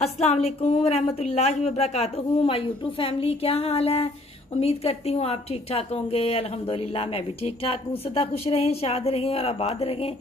अस्सलाम वालेकुम रहमतुल्लाहि व बरकातहू, माय यूट्यूब फैमिली, क्या हाल है? उम्मीद करती हूँ आप ठीक ठाक होंगे, अल्हम्दुलिल्लाह, मैं भी ठीक ठाक हूँ। सदा खुश रहें, शाद रहें और आबाद रहें।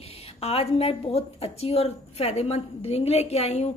आज मैं बहुत अच्छी और फ़ायदेमंद ड्रिंक लेके आई हूँ।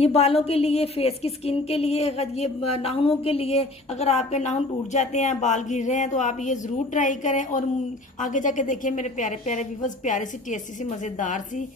ये बालों के लिए, फेस की स्किन के लिए, अगर ये नाखूनों के लिए, अगर आपके नाखून टूट जाते हैं, बाल गिर रहे हैं तो आप ये ज़रूर ट्राई करें और आगे जाके देखिए मेरे प्यारे प्यारे व्यूवर्स, प्यारे सी टेस्टी सी मज़ेदार सी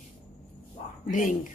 ड्रिंक।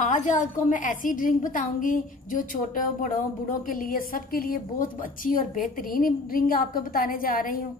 आज आपको मैं ऐसी ड्रिंक बताऊँगी जो छोटों, बड़ों, बूढ़ों के लिए, सबके लिए बहुत अच्छी और बेहतरीन ड्रिंक आपको बताने जा रही हूँ।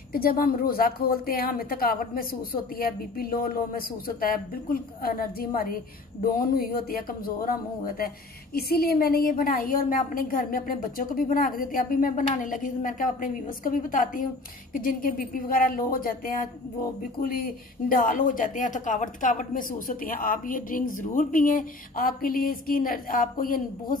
कि जब हम रोज़ा खोलते हैं, हमें थकावट महसूस होती है बीपी लो लो महसूस होता है, बिल्कुल एनर्जी हमारी डाउन हुई होती है, कमज़ोर हम हुए होते हैं। इसीलिए मैंने ये बनाई और मैं अपने घर में अपने बच्चों को भी बना के देती अभी मैं बनाने लगी तो मैं क्या अपने व्यूवर्स को भी बताती हूँ कि जिनके बीपी वगैरह लो हो जाते हैं, वो बिल्कुल ही डाल हो जाते हैं, थकावट थकावट महसूस होती है। आप ये ड्रिंक ज़रूर पिए, आपके लिए इसकी आपको ये बहुत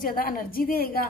ज़्यादा एनर्जी देगा।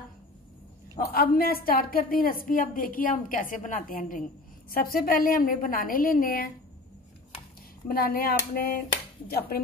और अब मैं स्टार्ट करती हूँ रेसिपी अब देखिए हम कैसे बनाते हैं ड्रिंक सबसे पहले हमने बनाने लेने हैं। बनाने आपने अपने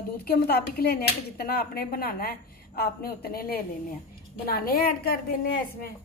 दूध के मुताबिक लेने हैं कि जितना आपने बनाना है, आपने उतने ले लेने हैं। बनाने ऐड कर देने हैं इसमें।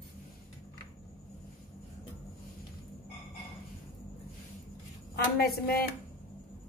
अब मैं इसमें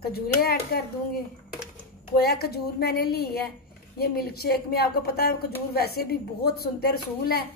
खजूरें ऐड कर दूँगी। खोया खजूर मैंने ली है। ये मिल्क शेक में आपको पता है, खजूर वैसे भी बहुत सुनते रसूल है,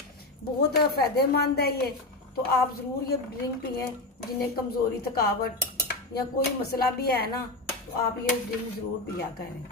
बहुत फ़ायदेमंद है ये। तो आप ज़रूर ये ड्रिंक पिए, जिन्हें कमज़ोरी, थकावट या कोई मसला भी है ना तो आप ये ड्रिंक ज़रूर पिया करें।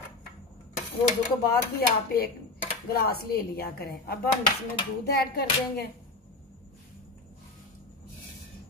रोज़ों के बाद भी आप एक गिलास ले लिया करें। अब हम इसमें दूध ऐड कर देंगे।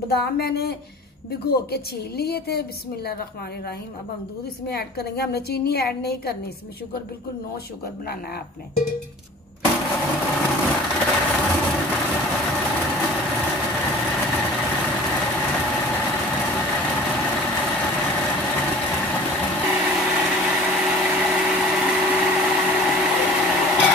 बादाम मैंने भिगो के छील लिए थे बिस्मिल्लाहिर्रहमानिर्रहीम अब हम दूध इसमें ऐड करेंगे। हमने चीनी ऐड नहीं करनी, इसमें शुगर बिल्कुल नो शुगर बनाना है आपने।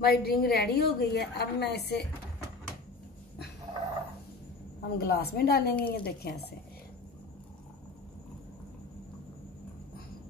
भाई ड्रिंक रेडी हो गई है, अब मैं इसे हम ग्लास में डालेंगे, ये देखें ऐसे।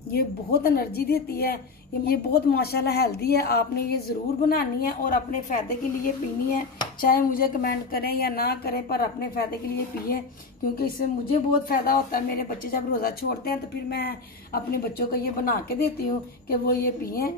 ये बहुत एनर्जी देती है, ये बहुत माशाल्लाह हेल्दी है, आपने ये ज़रूर बनानी है और अपने फ़ायदे के लिए पीनी है। चाहे मुझे कमेंट करें या ना करें, पर अपने फ़ायदे के लिए पिए, क्योंकि इससे मुझे बहुत फ़ायदा होता है। मेरे बच्चे जब रोज़ा छोड़ते हैं तो फिर मैं अपने बच्चों को ये बना के देती हूँ कि वो ये पिए।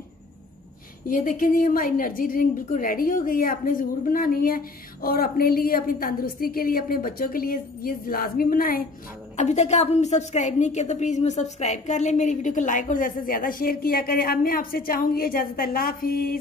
ये देखें जी, हमारी एनर्जी ड्रिंक बिल्कुल रेडी हो गई है, आपने ज़रूर बनानी है। और अपने लिए, अपनी तंदुरुस्ती के लिए, अपने बच्चों के लिए ये लाजमी बनाए। अभी तक आपने सब्सक्राइब नहीं किया तो प्लीज़ मुझे सब्सक्राइब कर ले। मेरी वीडियो को लाइक और ज़्यादा से ज़्यादा शेयर किया करें। अब मैं आपसे चाहूँगी इजाज़त। अल्लाह हाफिज़।